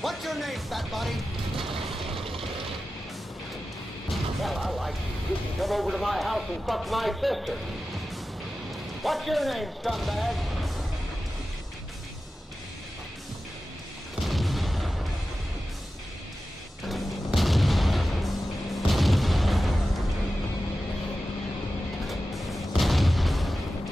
What's your name, fat body? Well, I like you. You can come over to my house and fuck my sister. What's your name, scumbag?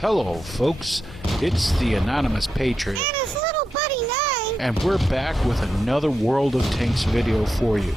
Hello, folks. It's the Anonymous Patriot, And his little buddy Nine. and we're back with another World of Tanks video for you.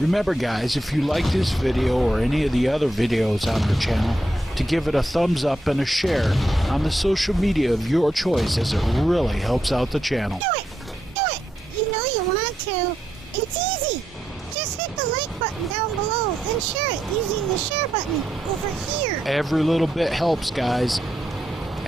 Remember, guys, if you like this video or any of the other videos on our channel, to give it a thumbs up and a share on the social media of your choice, as it really helps out the channel. Do it! Do it! You know you want to. It's easy. Just hit the like button down below, then share it using the share button over here. Every little bit helps, guys,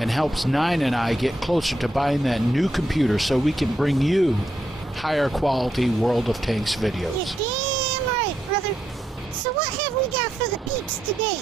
and helps Nine and I get closer to buying that new computer so we can bring you higher quality World of Tanks You're videos. damn right, brother. So what have we got for the peeps today?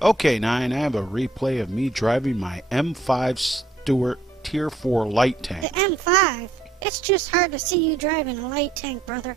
Okay, Nine, I have a replay of me driving my M5 Stuart Tier 4 light tank. The. M5. It's just hard to see you driving a light tank, brother.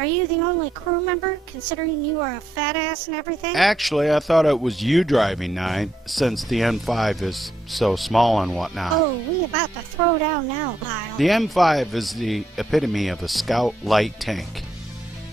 Are you the only crew member, considering you are a fat ass and everything? Actually, I thought it was you driving, Nine, since the M5 is so small and whatnot. Oh, we about to throw down now, pile. The M5 is the epitome of a scout light tank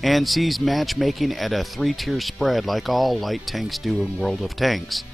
and sees matchmaking at a three tier spread like all light tanks do in World of Tanks.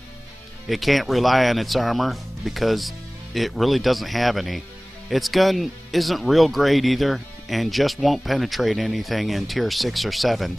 It can't rely on its armor because it really doesn't have any. Its gun isn't real great either and just won't penetrate anything in tier 6 or 7.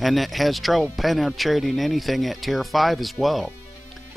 And it has trouble penetrating anything at tier 5 as well.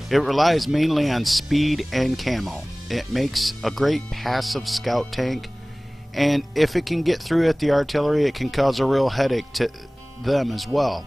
It relies mainly on speed and camo. It makes a great passive scout tank, and if it can get through at the artillery, it can cause a real headache to them as well.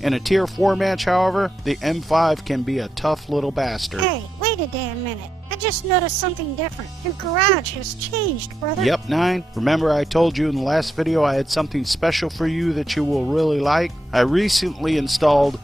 In a tier 4 match, however, the M5 can be a tough little bastard. Hey, wait a damn minute. I just noticed something different. Your garage has changed, brother. Yep, 9. Remember I told you in the last video I had something special for you that you will really like? I recently installed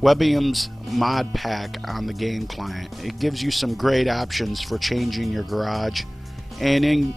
Webium's mod pack on the game client. It gives you some great options for changing your garage and in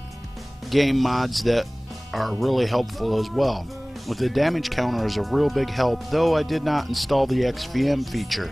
game mods that are really helpful as well. With the damage counter is a real big help, though I did not install the XVM feature.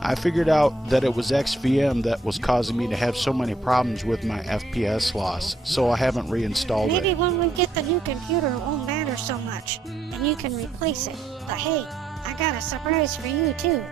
I figured out that it was XVM that was causing me to have so many problems with my FPS loss, so I haven't reinstalled Maybe it. Maybe when we get the new computer, it won't matter so much, and you can replace it. But hey, I got a surprise for you too.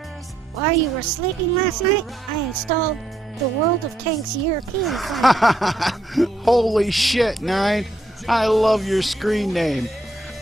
While you were sleeping last night, I installed the World of Tanks European. Holy shit, Nine! I love your screen name,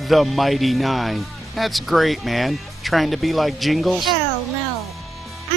The Mighty Nine. That's great, man. Trying to be like Jingles? Hell no.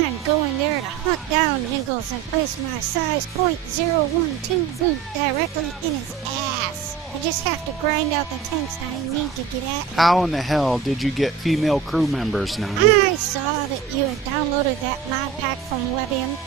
I'm going there to hunt down Jingles and place my size .012 boot directly in his ass. I just have to grind out the tanks that I need to get at. How in the hell did you get female crew members, now? I saw that you had downloaded that mod pack from Webium,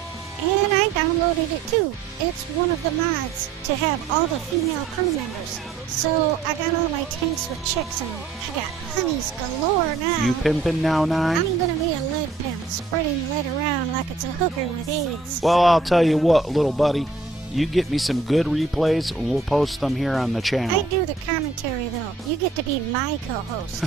and I downloaded it too. It's one of the mods to have all the female crew members. So I got all my tanks with chicks them. I got honeys galore now. You pimping now, Nine? I'm gonna be a lead pimp, spreading lead around like it's a hooker with AIDS. Well, I'll tell you what, little buddy. You get me some good replays, and we'll post them here on the channel. I do the commentary though. You get to be my co-host.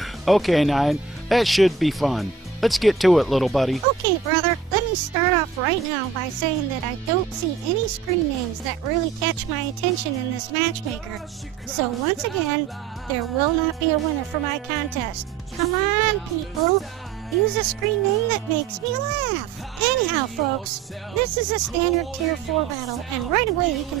okay, Nine. That should be fun. Let's get to it, little buddy. Okay, brother, let me start off right now by saying that I don't see any screen names that really catch my attention in this matchmaker. So once again, there will not be a winner for my contest. Come on, people. Use a screen name that makes me laugh. Anyhow, folks, this is a standard tier 4 battle, and right away you can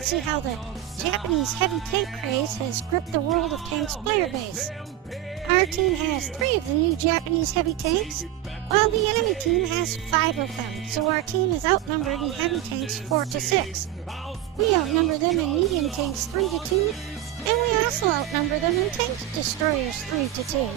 see how the Japanese heavy tank craze has gripped the World of Tanks player base. Our team has three of the new Japanese heavy tanks, while the enemy team has five of them, so our team is outnumbered in heavy tanks 4 to 6. We outnumber them in medium tanks 3 to 2, and we also outnumber them in tank destroyers 3 to 2.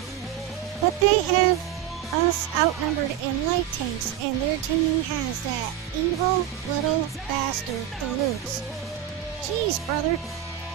But they have us outnumbered in light tanks, and their team has that evil little bastard, the Luchs. Jeez, brother,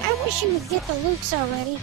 I wish you would get the Luchs already.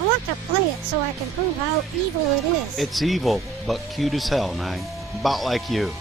I want to play it so I can prove how evil it is. It's evil, but cute as hell, Nine. About like you.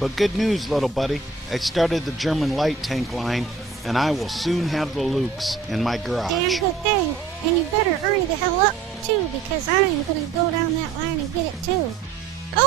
But good news, little buddy. I started the German light tank line, and I will soon have the Luchs in my garage. Damn good thing. And you better hurry the hell up, too, because I am going to go down that line and get it, too.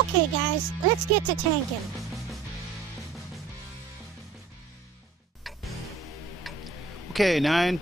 Okay, guys, let's get to tanking. Okay, Nine.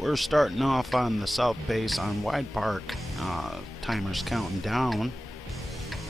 We're starting off on the south base on Wide Park. Uh, timer's counting down.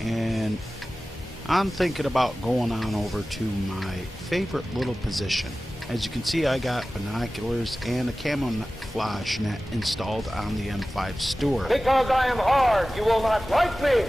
And I'm thinking about going on over to my favorite little position. As you can see, I got binoculars and a camouflage net installed on the M5 Stuart. Because I am hard, you will not like me.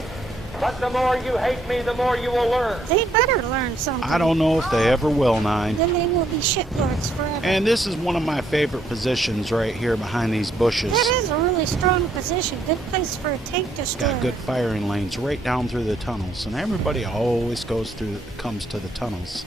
But the more you hate me, the more you will learn. They better learn something. I don't know if they ever will, Nine. Then they will be shitlords forever. And this is one of my favorite positions right here behind these bushes. that is a really strong position. Good place for a tank destroyer. Got good firing lanes right down through the tunnels, and everybody always goes through, comes to the tunnels.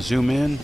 Zoom in,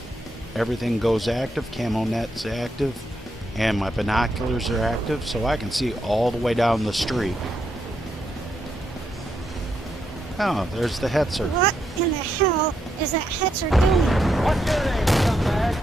everything goes active, camo net's active, and my binoculars are active, so I can see all the way down the street. Oh, there's the Hetzer. What in the hell is that Hetzer doing? What's your name, scumbag?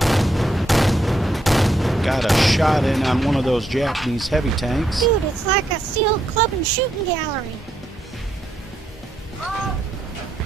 Got a shot in on one of those Japanese heavy tanks. Dude, it's like a sealed club and shooting gallery.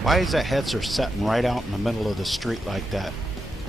Why is that Hetzer sitting right out in the middle of the street like that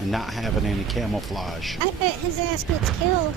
and not having any camouflage? I bet his ass gets killed.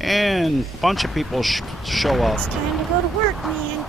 And a bunch of people sh- show up. It's time to go to work, man.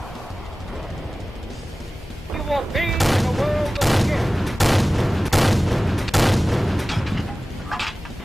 You will be in a world of shit.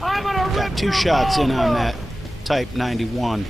I'm gonna Got two shots in on that Type 91.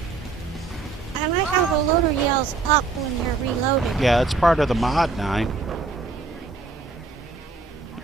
I like how the loader yells up when you're reloading. Yeah, it's part of the mod 9.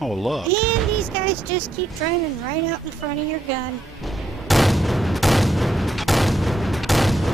Oh, look. And these guys just keep driving right out in front of your gun.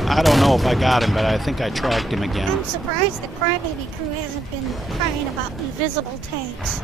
I don't know if I got him, but I think I tracked him again. I'm surprised the Crybaby crew hasn't been crying about invisible tanks.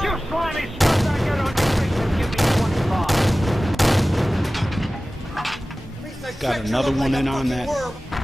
You slimy scumbag, get on your face and give me 25. Got another one in on that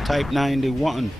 Type 91.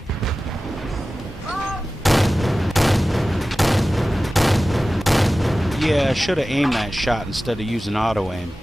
Yeah, I should have aimed that shot instead of using auto aim.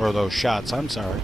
Or those shots, I'm sorry.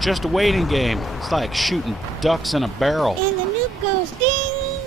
Just a waiting game. It's like shooting ducks in a barrel. And the noob goes ding!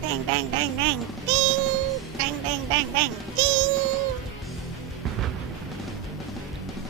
Bang, bang, bang, bang. Ding! Bang, bang, bang, bang. Ding!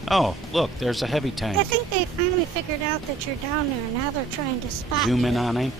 Oh, look, there's a heavy tank. I think they finally figured out that you're down there. And now they're trying to spot Zoom you. in on him.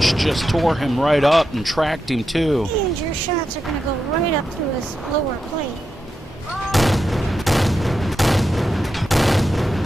Ouch, just tore him right up and tracked him too. And your shots are gonna go right up through his lower plate.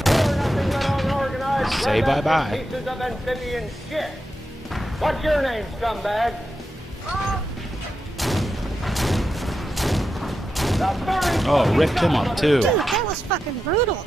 You're nothing but unorganized Say bye-bye. Pieces of amphibian shit. What's your name, scumbag? Oh, ripped him up too. Dude, that was fucking brutal.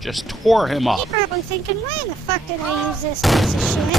Just tore him up. You're probably thinking, why in the fuck did I use this piece of shit?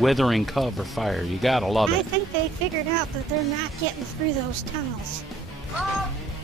Withering cover fire. You gotta love I it. I think they figured out that they're not getting through those tunnels.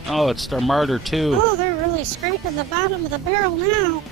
Oh, it's their martyr too. Oh, they're really scraping the bottom of the barrel now.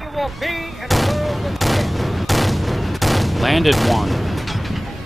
You will be in a world of. Landed one.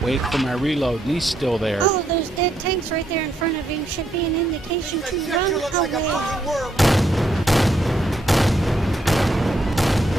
Wait for my reload, and he's still there. All of those dead tanks right there in front of you should be an indication to run away.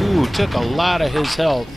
Ooh, took a lot of his health.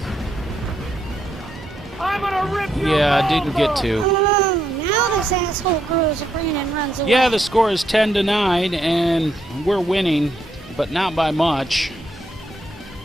I'm gonna rip your Yeah, I didn't get to. Oh, now this asshole grows a brain and runs away. Yeah, the score is 10 to 9, and we're winning, but not by much.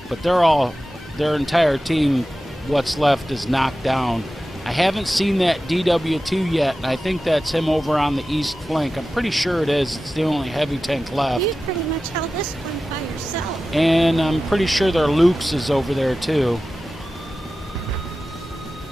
But they're all, their entire team, what's left is knocked down. I haven't seen that DW2 yet, and I think that's him over on the east flank. I'm pretty sure it is. It's the only heavy tank left. You pretty much held this one by yourself. And I'm pretty sure their Luchs is over there too.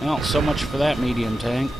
Well, so much for that medium tank.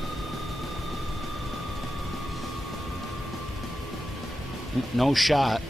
No shot.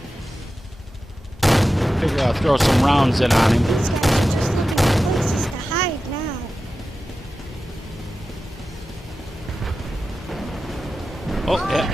figure I'll throw some rounds in on him.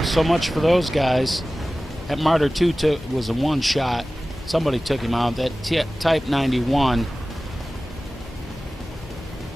So much for those guys. That Marder 2 took, was a one shot. Somebody took him out. That Type 91.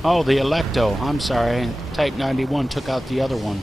Oh, the Alecto. I'm sorry. Type 91 took out the other one.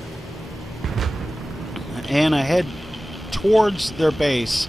And I head towards their base.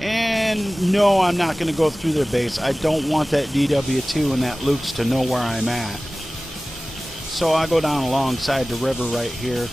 And no, I'm not going to go through their base. I don't want that DW2 and that Luchs to know where I'm at. So I go down alongside the river right here.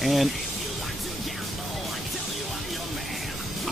And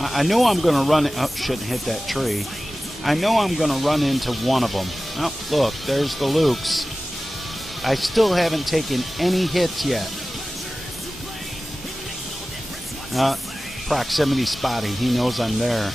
I know I'm going to run. Oh, shouldn't hit that tree. I know I'm going to run into one of them. Oh, look, there's the Luchs. I still haven't taken any hits yet. Uh, proximity spotting. He knows I'm there.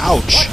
Ouch.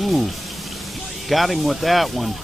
Ooh. Got him with that one.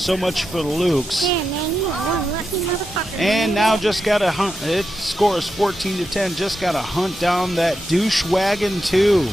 So much for the Luchs. Yeah, man, you lucky motherfucker. And now just got to hunt. It scores 14 to 10. Just got to hunt down that douche wagon too.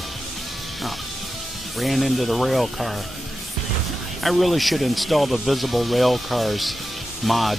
Oh, ran into the rail car. I really should install the visible rail cars mod.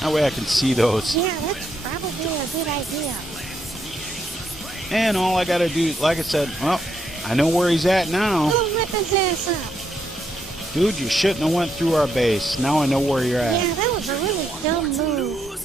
That way I can see those. Yeah, that's probably a good idea. And all I got to do, like I said, well, I know where he's at now. His ass up. Dude, you shouldn't have went through our base. Now I know where you're at. Yeah, that was a really dumb move.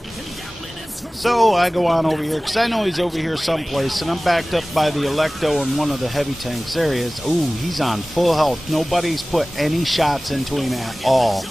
So I go on over here because I know he's over here someplace, and I'm backed up by the Alecto and one of the heavy tanks. There he is. Ooh, he's on full health. Nobody's put any shots into him at all.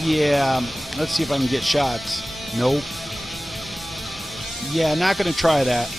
Yeah, let's see if I can get shots. Nope. Yeah, not going to try that.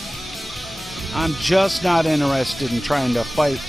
I'm just not interested in trying to fight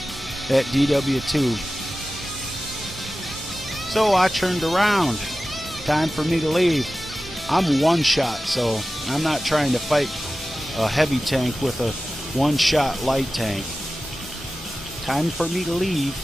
that DW2. So I turned around. Time for me to leave. I'm one shot, so I'm not trying to fight a heavy tank with a one shot light tank. Time for me to leave.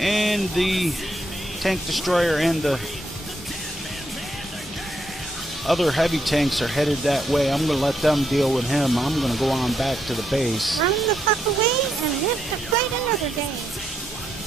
And the tank destroyer and the other heavy tanks are headed that way. I'm to let them deal with him. I'm to go on back to the base. Run the fuck away and live to fight another day.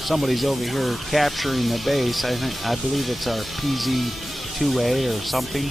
Somebody's over here capturing the base. I think I believe it's our PZ2A or something.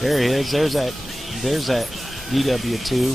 There he is. There's that. There's that DW2.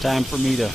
Time for me to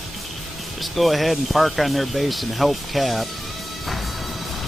just go ahead and park on their base and help cap.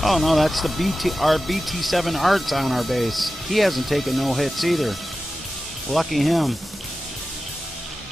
Oh no, that's the BT our BT7 Arts on our base. He hasn't taken no hits either. Lucky him.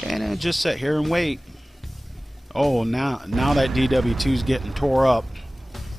And I uh, just sit here and wait. Oh, now now that DW2's getting tore up.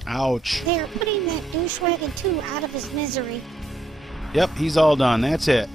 Ouch. They are putting that douchewagon 2 out of his misery. Yep, he's all done. That's it.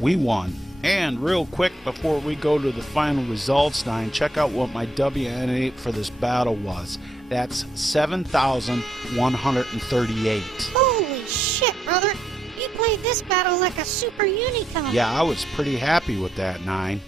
We won. And real quick before we go to the final results, Nine, check out what my WN8 for this battle was. That's 7,138. Holy shit, brother. You played this battle like a super unicorn. Yeah, I was pretty happy with that, Nine.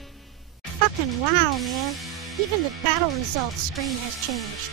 Fucking wow, man. Even the battle results screen has changed.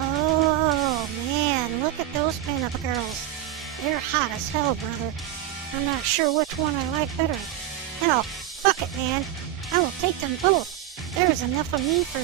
Oh, man. Look at those pinup girls. They're hot as hell, brother. I'm not sure which one I like better. Hell, fuck it, man. I will take them both. There is enough of me for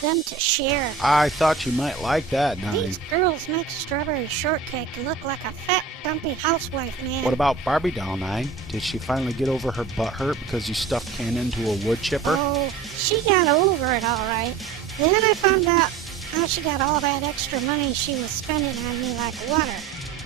them to share. I thought you might like that, Nine. These girls make strawberry shortcake look like a fat, dumpy housewife, man. What about Barbie Doll, Nine? Did she finally get over her butt hurt because you stuffed Ken into a wood chipper? Oh, she got over it all right. Then I found out how she got all that extra money she was spending on me like water.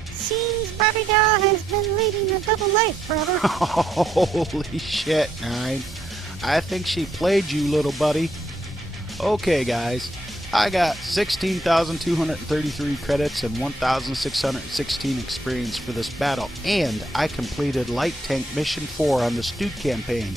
Seems Barbie doll has been leading a double life, brother. Holy shit, Nine. I think she played you, little buddy. Okay, guys. I got 16,233 credits and 1,616 experience for this battle, and I completed Light Tank Mission 4 on the StuG campaign,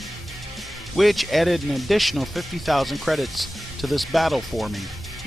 which added an additional 50,000 credits to this battle for me.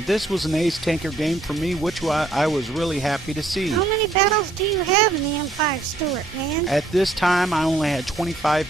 This was an ace tanker game for me, which I I was really happy to see. How many battles do you have in the M5 Stuart, man? At this time, I only had 25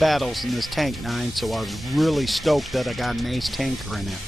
battles in this tank 9, so I was really stoked that I got an ace tanker in it.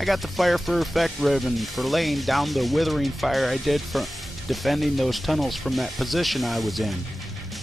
I got the Fire for Effect ribbon for laying down the withering fire I did for defending those tunnels from that position I was in.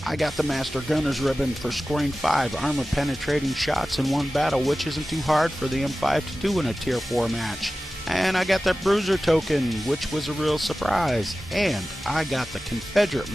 I got the Master Gunner's ribbon for scoring 5 armor penetrating shots in one battle, which isn't too hard for the M5 to do in a Tier 4 match. And I got that Bruiser token, which was a real surprise. And I got the Confederate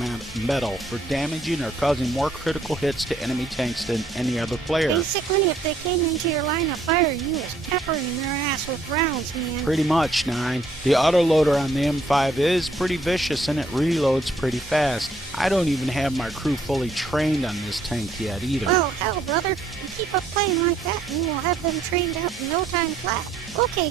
medal for damaging or causing more critical hits to enemy tanks than any other player. Basically, if they came into your line of fire, you was peppering their ass with rounds, man. Pretty much, Nine. The autoloader on the M5 is pretty vicious and it reloads pretty fast. I don't even have my crew fully trained on this tank yet either. Well, hell, brother, you keep up playing like that and you'll have them trained out in no time flat. Okay,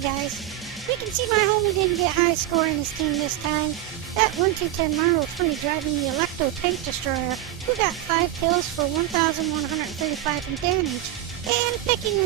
guys, we can see my homie didn't get high score in his team this time. That 1210 Mark 3 driving the Alecto Tank Destroyer, who got 5 kills for 1,135 in damage, and picking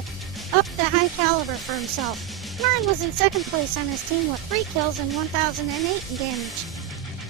up the high caliber for himself. Martin was in second place on his team with 3 kills and 1,008 in damage.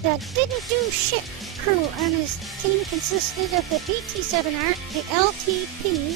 The didn't do shit crew on his team consisted of the BT7R, the LTP,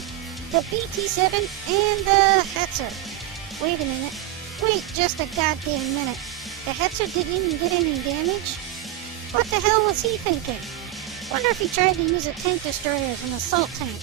the BT-7, and the Hetzer. Wait a minute. Wait just a goddamn minute. The Hetzer didn't even get any damage? What the hell was he thinking? Wonder if he tried to use a tank destroyer as an assault tank.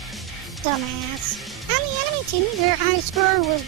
Dumbass. On the enemy team, their high score was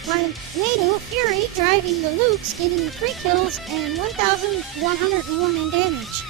NATO Fury driving the Luchs, getting 3 kills and 1,101 in damage.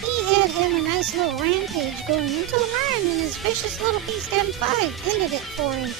He had him a nice little rampage going until Ryan and his vicious little beast M5 ended it for him.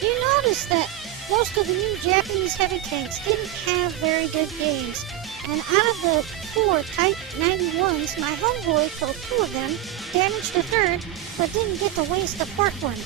You notice that most of the new Japanese heavy tanks didn't have very good games, and out of the four Type 91s, my homeboy killed two of them, damaged a third, but didn't get to waste a fourth one.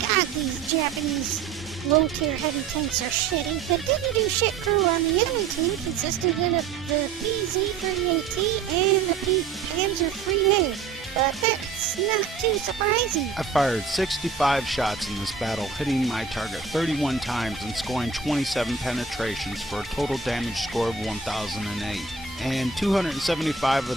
God, these Japanese low-tier heavy tanks are shitty. The do shit crew on the enemy team consisted of the PZ-38T and the P Panzer 3A but that's not too surprising. I fired 65 shots in this battle, hitting my target 31 times and scoring 27 penetrations for a total damage score of 1008. And 275 of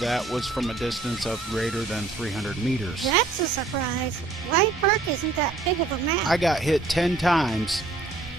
that was from a distance of greater than 300 meters. That's a surprise. Wide Park isn't that big of a map. I got hit 10 times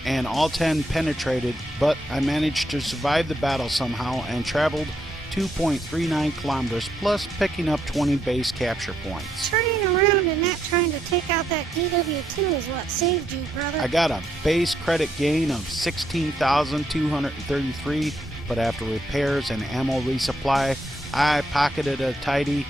and all 10 penetrated, but I managed to survive the battle somehow and traveled 2.39 kilometers, plus picking up 20 base capture points. Turning around and not trying to take out that DW2 is what saved you, brother. I got a base credit gain of 16,233, but after repairs and ammo resupply, I pocketed a tidy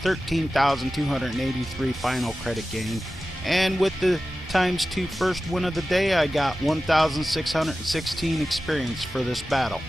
13,283 final credit gain. And with the times two first win of the day, I got 1,616 experience for this battle.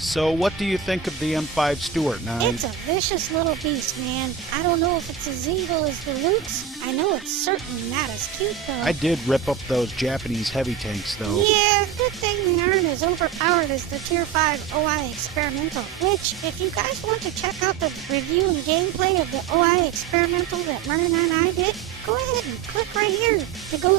So, what do you think of the M5 Stuart 9? It's a vicious little beast, man. I don't know if it's as evil as the Luchs. I know it's certainly not as cute, though. I did rip up those Japanese heavy tanks, though. Yeah, good thing they aren't as overpowered as the Tier 5 OI Experimental. Which, if you guys want to check out the review and gameplay of the OI Experimental that Merlin and I did, go ahead and click right here to go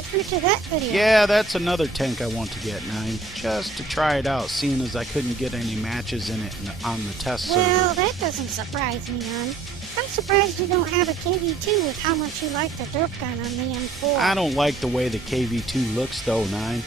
through to that video. Yeah, that's another tank I want to get, Nine. Just to try it out, seeing as I couldn't get any matches in it on the test well, server. Well, that doesn't surprise me none. I'm surprised you don't have a KV-2 with how much you like the derp gun on the M4. I don't like the way the KV-2 looks, though, Nine.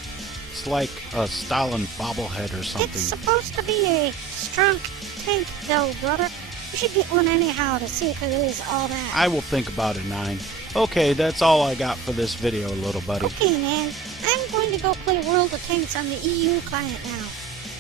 It's like a Stalin bobblehead or something. It's supposed to be a strong tank, though, brother. You should get one anyhow to see if it is all that. I will think about it, Nine. Okay, that's all I got for this video, little buddy. Okay, man. I'm going to go play World of Tanks on the EU client now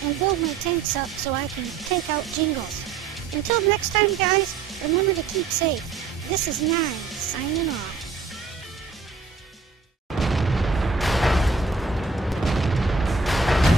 and build my tanks up so I can take out jingles. Until next time, guys, remember to keep safe. This is Nine, signing off.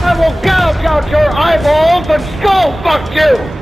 I will gouge out your eyeballs and skull fuck you!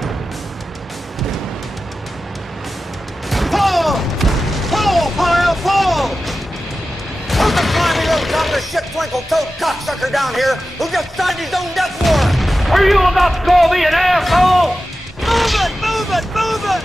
Who's the slimy little dumb shit twinkle toed cocksucker down here who just signed his own death warrant? Are you about to call me an asshole? Move it! Move it! Move it!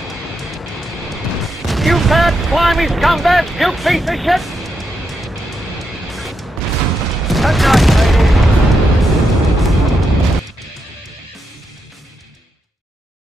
You fat, slimy scumbag, you piece of shit!